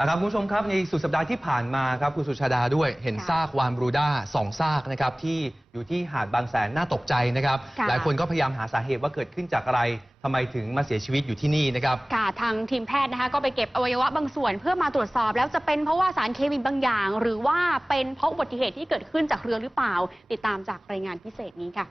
นะครับคุณผู้ชมครับในสุดสัปดาห์ที่ผ่านมาครับคุณสุชาดาด้วยเห็นค่ะซากวานบรูด้าสองซากนะครับที่อยู่ที่หาดบางแสนน่าตกใจนะครับค่ะหลายคนก็พยายามหาสาเหตุว่าเกิดขึ้นจากอะไรทำไมถึงมาเสียชีวิตอยู่ที่นี่นะครับค่ะทางทีมแพทย์นะคะก็ไปเก็บอวัยวะบางส่วนเพื่อมาตรวจสอบ แล้วจะเป็นเพราะว่าสารเคมีบางอย่าง หรือว่าเป็นเพราะอุบัติเหตุที่เกิดขึ้นจากเรือหรือเปล่า ติดตามจากรายงานพิเศษนี้ค่ะ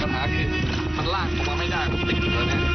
ปัญหาคือมันลากออกมาไม่ได้มันติดอยู่แล้วเนี่ย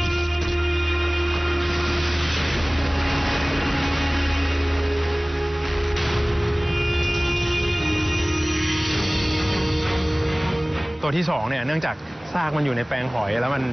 ตัวที่สองเนี่ยเนื่องจากซากมันอยู่ในแปลงหอย แล้วมัน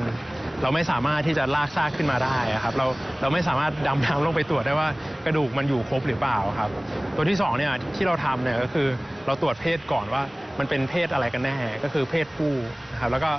เราไม่สามารถที่จะลากซากขึ้นมาได้ครับเราเราไม่สามารถดำน้ำลงไปตรวจได้ว่ากระดูกมันอยู่ครบหรือเปล่าครับ ตัวที่สองเนี่ยที่เราทำเนี่ยก็คือเราตรวจเพศก่อนว่ามันเป็นเพศอะไรกันแน่ก็คือเพศผู้นะครับแล้วก็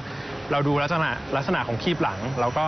เราดูลักษณะลักษณะของคีบหลัง เราก็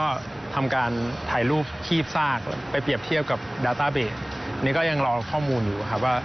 ทำการถ่ายรูปคีบซากไปเปรียบเทียบกับ Database นนี้ก็ยังรอข้อมูลอยู่ครับว่า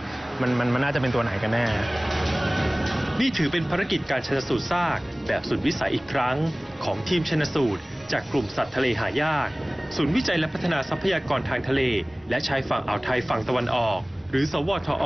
มันมันมันน่าจะเป็นตัวไหนกันแน่ นี่ถือเป็นภารกิจการชนสูตรซากแบบสุดวิสัยอีกครั้ง ของทีมชนสูตร จากกลุ่มสัตว์ทะเลหายาก ศูนย์วิจัยและพัฒนาทรัพยากรทางทะเล และชายฝั่งอ่าวไทยฝั่งตะวันออก หรือสวทอ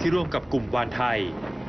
ที่ร่วมกับกลุ่มวานไทย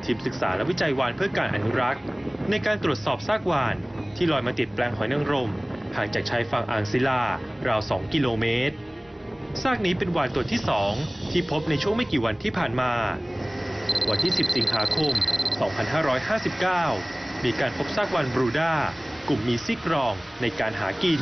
ทีมศึกษาและวิจัยวานเพื่อการอนุรักษ์ ในการตรวจสอบซากวาน ที่ลอยมาติดแปลงหอยนางรมห่างจากชายฝั่งอ่างศิลาราว 2 กิโลเมตรซากนี้เป็นวานตัวที่สองที่พบในช่วงไม่กี่วันที่ผ่านมา วันที่ 10 สิงหาคม 2559 มีการพบซากวานบรูด้ากลุ่มมีซี่กรองในการหากิน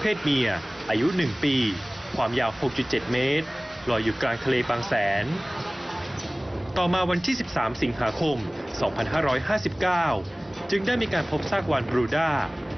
เพศเมีย อายุ 1 ปี ความยาว 6.7 เมตร ลอยอยู่กลางทะเลบางแสน ต่อมาวันที่ 13 สิงหาคม 2559 จึงได้มีการพบซากวานบรูด้า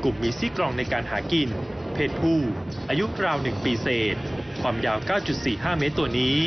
กลุ่มมีซี่กรองในการหากิน เพศผู้ อายุราว 1 ปีเศษ ความยาว 9.45 เมตรตัวนี้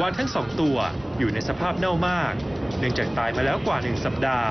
วานทั้งสองตัวอยู่ในสภาพเน่ามาก นื่องจากตายมาแล้วกว่าหนึ่งสัปดาห์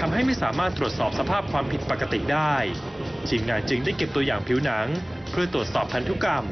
ทำให้ไม่สามารถตรวจสอบสภาพความผิดปกติได้ทีมงานจึงได้เก็บตัวอย่างผิวหนัง เพื่อตรวจสอบพันธุกรรม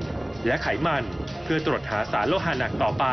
และไขมัน เพื่อตรวจหาสารโลหะหนักต่อไป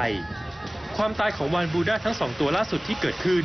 ความตายของวานบูด้าทั้งสองตัวล่าสุดที่เกิดขึ้น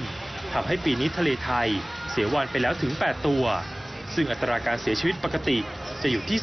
ทำให้ปีนี้ทะเลไทย เสียวานไปแล้วถึง 8 ตัว ซึ่งอัตราการเสียชีวิตปกติจะอยู่ที่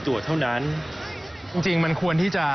3-4 ตัวเท่านั้น จริงๆ มันควรที่จะ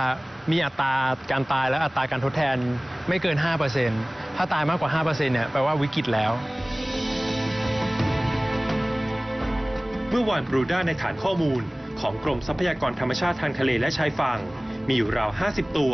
มีอัตราการตายและอัตราการทดแทนไม่เกิน 5% ถ้าตายมากกว่า 5%เนี่ยแปลว่าวิกฤตแล้ว เมื่อวานบรูด้าในฐานข้อมูล ของกรมทรัพยากรธรรมชาติทางทะเลและชายฝั่งมีอยู่ราว 50 ตัว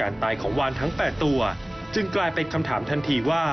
การตายของวานทั้ง 8 ตัว จึงกลายเป็นคำถามทันทีว่า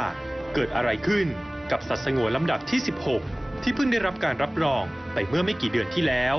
เกิดอะไรขึ้นกับสัตว์สงวนลำดับที่ 16 ที่เพิ่งได้รับการรับรองไปเมื่อไม่กี่เดือนที่แล้ว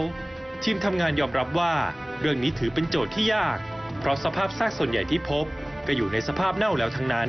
ทีมทำงานยอมรับว่า เรื่องนี้ถือเป็นโจทย์ที่ยาก เพราะสภาพซากส่วนใหญ่ที่พบ ก็อยู่ในสภาพเน่าแล้วทั้งนั้น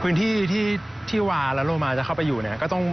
พื้นที่ที่ที่วาและโลมาจะเข้าไปอยู่เนี่ยก็ต้อง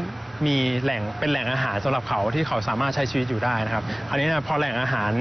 มีแหล่งเป็นแหล่งอาหารสำหรับเขาที่เขาสามารถใช้ชีวิตอยู่ได้นะครับอันนี้เนี่ยพอแหล่งอาหาร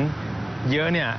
เยอะเนี่ย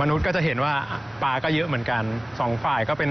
มนุษย์ก็จะเห็นว่าปลาก็เยอะเหมือนกันสองฝ่ายก็เป็น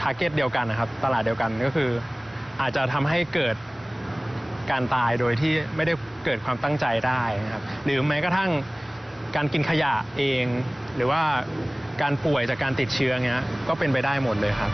ทาร์เก็ตเดียวกันนะครับ ตลาดเดียวกันก็คือ อาจจะทำให้เกิดการตายโดยที่ไม่ได้เกิดความตั้งใจได้นะครับ หรือแม้กระทั่งการกินขยะเอง หรือว่า การป่วยจากการติดเชื้อเงี้ยก็เป็นไปได้หมดเลยครับ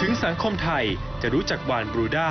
ถึงสังคมไทยจะรู้จักวานบรูด้า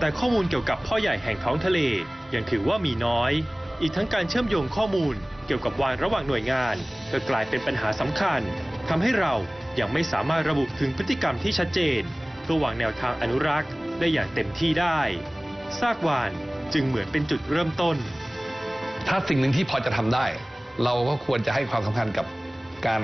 แต่ข้อมูลเกี่ยวกับพ่อใหญ่แห่งท้องทะเลยังถือว่ามีน้อย อีกทั้งการเชื่อมโยงข้อมูลเกี่ยวกับวานระหว่างหน่วยงานก็กลายเป็นปัญหาสำคัญทำให้เรายังไม่สามารถระบุถึงพฤติกรรมที่ชัดเจนเพื่อวางแนวทางอนุรักษ์ได้อย่างเต็มที่ได้ซากวานจึงเหมือนเป็นจุดเริ่มต้น ถ้าสิ่งหนึ่งที่พอจะทำได้ เราก็ควรจะให้ความสำคัญกับการ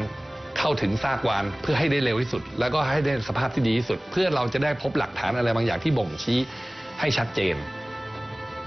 เข้าถึงซากวานเพื่อให้ได้เร็วที่สุด แล้วก็ให้ได้สภาพที่ดีที่สุด เพื่อเราจะได้พบหลักฐานอะไรบางอย่างที่บ่งชี้ให้ชัดเจน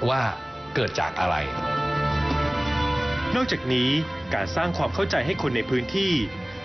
ว่าเกิดจากอะไร นอกจากนี้การสร้างความเข้าใจให้คนในพื้นที่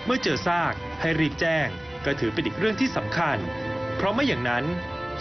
เมื่อเจอซากให้รีบแจ้ง ก็ถือเป็นอีกเรื่องที่สำคัญ เพราะไม่อย่างนั้น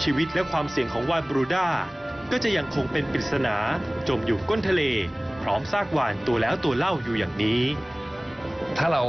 ชีวิตและความเสี่ยงของวานบรูด้าก็จะยังคงเป็นปริศนาจมอยู่ก้นทะเล อมซากวานตัวแล้วตัวเล่าอยู่อย่างนี้ ถ้าเรา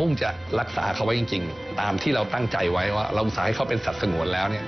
มุ่งจะรักษาเขาไว้จริง ๆ ตามที่เราตั้งใจไว้ว่า เราสาห์ให้เขาเป็นสัตว์สงวนแล้วเนี่ย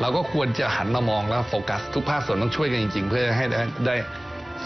เราก็ควรจะหันมามองแล้วโฟกัส ทุกภาคส่วนต้องช่วยกันจริง ๆ เพื่อให้ได้ได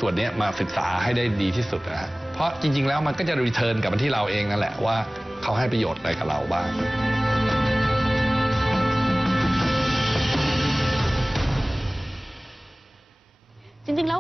ส่วนนี้มาศึกษาให้ได้ดีที่สุดนะฮะเพราะจริง ๆ แล้วมันก็จะรีเทิร์นกลับมาที่เราเองนั่นแหละว่าเขาให้ประโยชน์อะไรกับเราบ้าง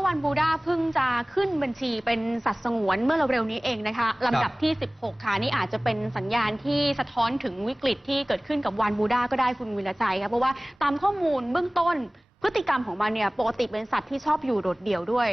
ววันบูดาเพิ่งจะขึ้นบัญชีเป็นสัตว์สงวนเมื่อเร็วๆนี้เองนะคะลำดับที่ 16 ค่ะนี่อาจจะเป็นสัญญาณที่สะท้อนถึงวิกฤตที่เกิดขึ้นกับวันบูดาก็ได้คุณวิรชัยค่ะเพราะว่าตามข้อมูลเบื้องต้น พฤติกรรมของมันเนี่ยปกติเป็นสัตว์ที่ชอบอยู่โดดเดี่ยวด้วย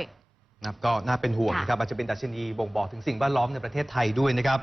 นะครับก็น่าเป็นห่วงค่ะนะครับอาจจะเป็นดัชนีบ่งบอกถึงสิ่งแวดล้อมในประเทศไทยด้วยนะครับ